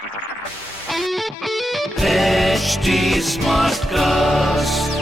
HT Smartcast.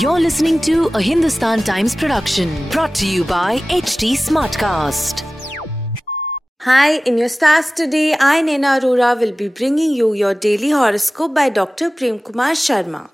You're listening to a Hindustan Times production brought to you by HT Smartcast. Hi, in your stars today, I, Nena Arora, will be bringing you your daily horoscope by Dr. Prem Kumar Sharma.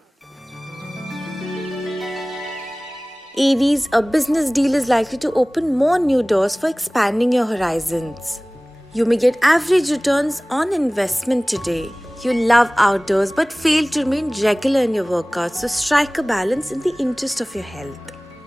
Aries, a business deal is likely to open more new doors for expanding your horizons. You may get average returns on investment today. You love outdoors but fail to remain regular in your workouts, so strike a balance in the interest of your health.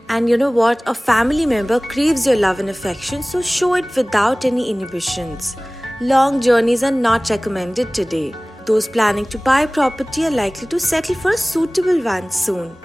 And you know what? A family member craves your love and affection, so show it without any inhibitions. Long journeys are not recommended today. Those planning to buy property are likely to settle for a suitable one soon.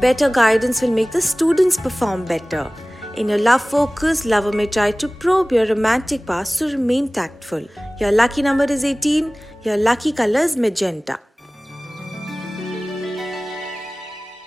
Better guidance will make the students perform better. In your love focus, lover may try to probe your romantic past to remain tactful. Your lucky number is 18. Your lucky color is magenta.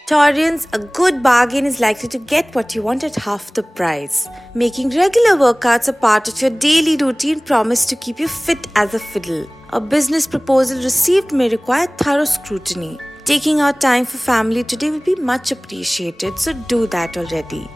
Taurians, a good bargain is likely to get what you want at half the price. Making regular workouts a part of your daily routine promise to keep you fit as a fiddle. A business proposal received may require thorough scrutiny. Taking out time for family today will be much appreciated, so do that already.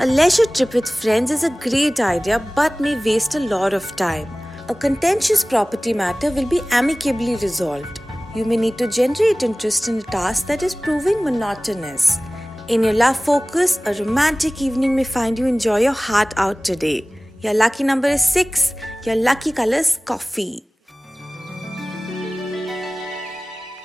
A leisure trip with friends is a great idea but may waste a lot of time. A contentious property matter will be amicably resolved. You may need to generate interest in a task that is proving monotonous. In your love focus, a romantic evening may find you enjoy your heart out today. Your lucky number is 6. Your lucky color is coffee.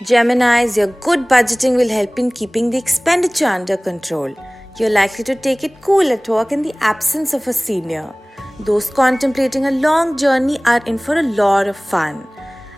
Geminis, your good budgeting will help in keeping the expenditure under control. You're likely to take it cool at work in the absence of a senior. Those contemplating a long journey are in for a lot of fun.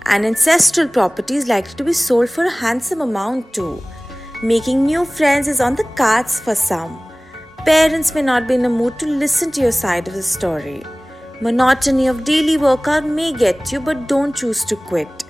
An ancestral property is likely to be sold for a handsome amount too. Making new friends is on the cards for some. Parents may not be in a mood to listen to your side of the story. Monotony of daily workout may get you, but don't choose to quit.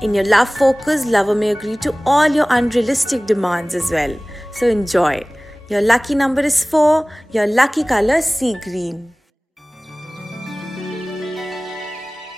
In your love focus, lover may agree to all your unrealistic demands as well. So enjoy. Your lucky number is 4. Your lucky color is sea green.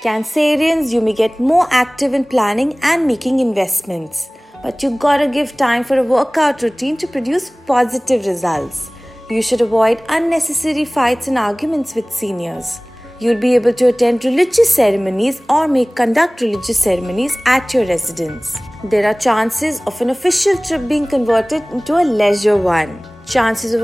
Cancerians, you may get more active in planning and making investments. But you gotta give time for a workout routine to produce positive results. You should avoid unnecessary fights and arguments with seniors. You'll be able to attend religious ceremonies or may conduct religious ceremonies at your residence. There are chances of an official trip being converted into a leisure one. Chances of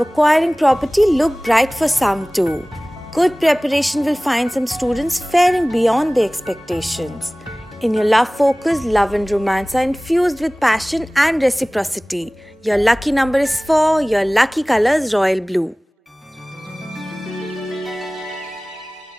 acquiring property look bright for some too. Good preparation will find some students faring beyond their expectations. In your love focus, love and romance are infused with passion and reciprocity. Your lucky number is 4, your lucky color is royal blue.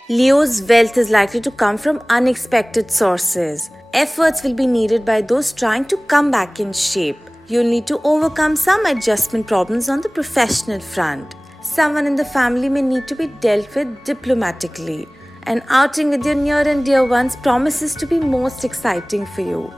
Leo's wealth is likely to come from unexpected sources. Efforts will be needed by those trying to come back in shape. You'll need to overcome some adjustment problems on the professional front. Someone in the family may need to be dealt with diplomatically. An outing with your near and dear ones promises to be most exciting for you.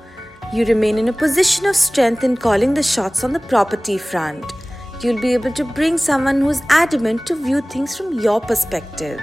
You remain in a position of strength in calling the shots on the property front. You'll be able to bring someone who's adamant to view things from your perspective.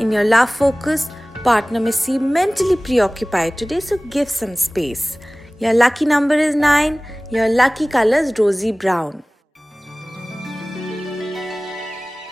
In your love focus, partner may seem mentally preoccupied today, so give some space. Your lucky number is 9. Your lucky color is rosy brown.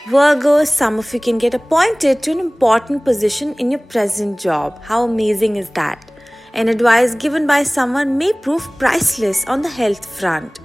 Virgo, some of you can get appointed to an important position in your present job. How amazing is that? An advice given by someone may prove priceless on the health front.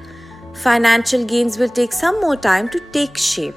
Financial gains will take some more time to take shape.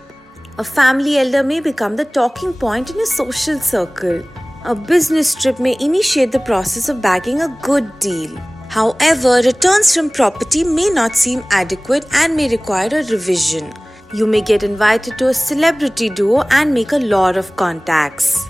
A family elder may become the talking point in your social circle. A business trip may initiate the process of bagging a good deal. However, returns from property may not seem adequate and may require a revision. You may get invited to a celebrity duo and make a lot of contacts.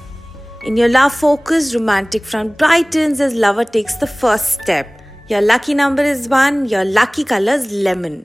In your love focus, romantic front brightens as lover takes the first step. Your lucky number is 1, your lucky color is lemon.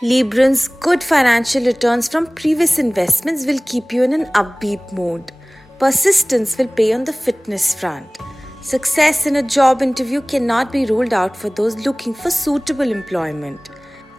Librans, good financial returns from previous investments will keep you in an upbeat mood. Persistence will pay on the fitness front. Success in a job interview cannot be ruled out for those looking for suitable employment.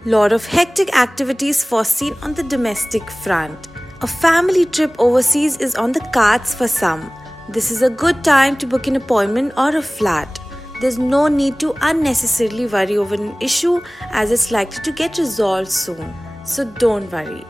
Lot of hectic activities foreseen on the domestic front. A family trip overseas is on the cards for some. This is a good time to book an appointment or a flat. There's no need to unnecessarily worry over an issue as it's likely to get resolved soon. So don't worry.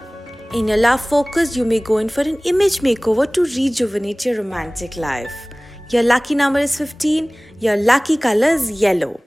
In your love focus, you may go in for an image makeover to rejuvenate your romantic life. Your lucky number is 15, your lucky color is yellow.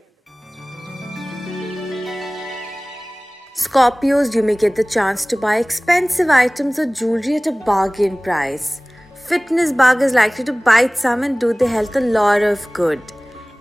Scorpios, you may get the chance to buy expensive items or jewelry at a bargain price. Fitness bug is likely to bite some and do the health a lot of good.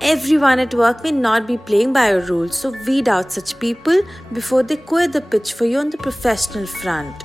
Everyone at work may not be playing by your rules, so weed out such people before they quit the pitch for you on the professional front.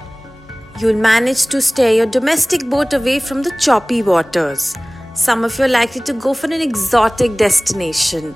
You'll manage to steer your domestic boat away from the choppy waters. Some of you are likely to go for an exotic destination.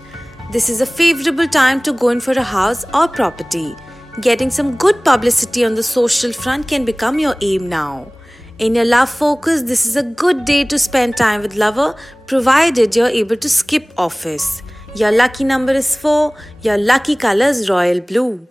This is a favorable time to go in for a house or property. Getting some good publicity on the social front can become your aim now. In your love focus, this is a good day to spend time with lover provided you're able to skip office. Your lucky number is 4, your lucky color is royal blue.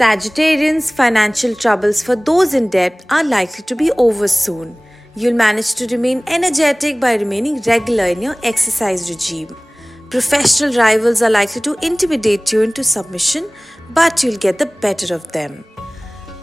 Sagittarians, financial troubles for those in debt are likely to be over soon. You'll manage to remain energetic by remaining regular in your exercise regime. Professional rivals are likely to intimidate you into submission, but you'll get the better of them.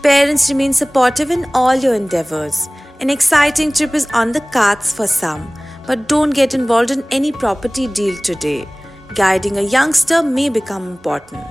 Parents remain supportive in all your endeavors. An exciting trip is on the cards for some, but don't get involved in any property deal today. Guiding a youngster may become important.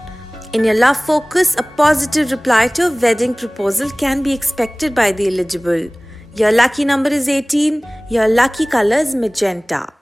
In your love focus, a positive reply to a wedding proposal can be expected by the eligible. Your lucky number is 18, your lucky color is magenta.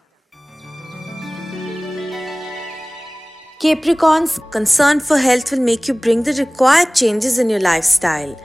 Capricorn's concern for health will make you bring the required changes in your lifestyle.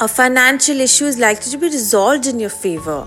A financial issue is likely to be resolved in your favor.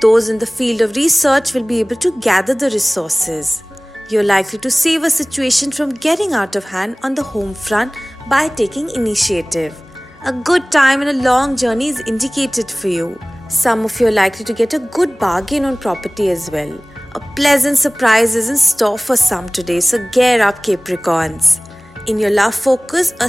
Those in the field of research will be able to gather the resources. You're likely to save a situation from getting out of hand on the home front by taking initiative. A good time and a long journey is indicated for you. Some of you are likely to get a good bargain on property as well. A pleasant surprise is in store for some today, so gear up, Capricorns. In your love focus, a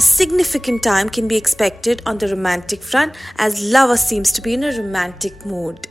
significant time can be expected on the romantic front as lover seems to be in a romantic mood.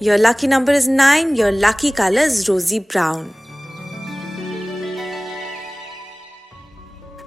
Your lucky number is 9, your lucky color is rosy brown.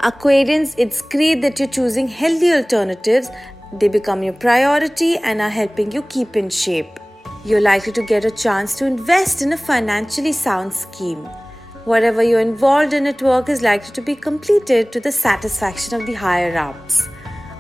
Aquarians, it's great that you're choosing healthy alternatives. They become your priority and are helping you keep in shape you're likely to get a chance to invest in a financially sound scheme. Whatever you're involved in at work is likely to be completed to the satisfaction of the higher ups.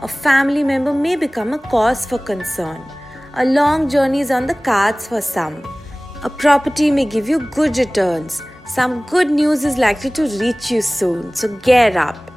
A family member may become a cause for concern. A long journey is on the cards for some. A property may give you good returns. Some good news is likely to reach you soon, so gear up.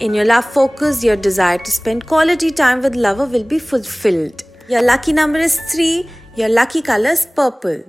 In your love focus, your desire to spend quality time with lover will be fulfilled. Your lucky number is 3 your lucky color is purple.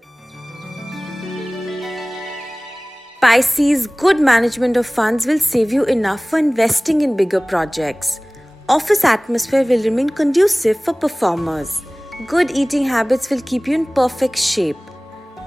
Pisces, good management of funds will save you enough for investing in bigger projects. Office atmosphere will remain conducive for performers. Good eating habits will keep you in perfect shape.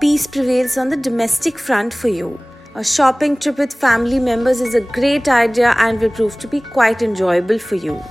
Peace prevails on the domestic front for you. A shopping trip with family members is a great idea and will prove to be quite enjoyable for you.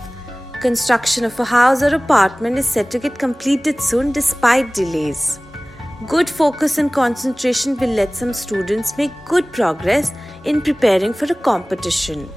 Construction of a house or apartment is set to get completed soon despite delays. Good focus and concentration will let some students make good progress in preparing for a competition.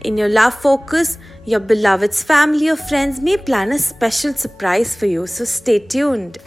In your love focus, your beloved's family or friends may plan a special surprise for you, so stay tuned.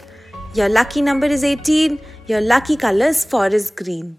Your lucky number is 18, your lucky color is forest green.